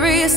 where you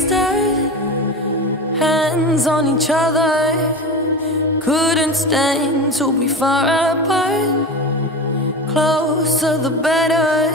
hands on each other. Couldn't stand to be far apart. Closer the better.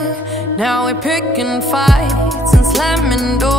Now we're picking fights and slamming doors.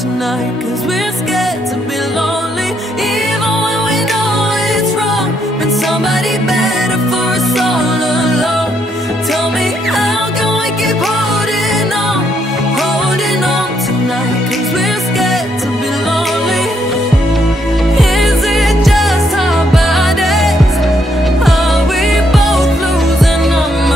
tonight, cause we're scared.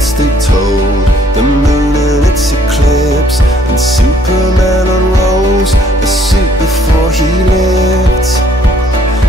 once they told The moon in its eclipse And Superman unrolls A suit before he lived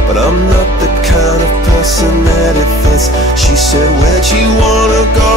But I'm not the kind of person that it fits She said, where'd you wanna go?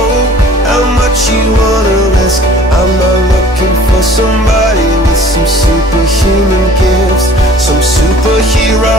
How much you wanna risk? I'm not looking for somebody with some superhuman gifts Some superhero,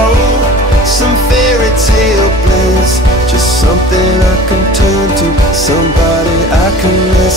some fairy tale bliss Just something I can turn to, somebody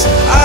can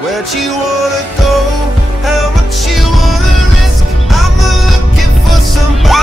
Where'd you wanna go? How much you wanna risk? I'm looking for somebody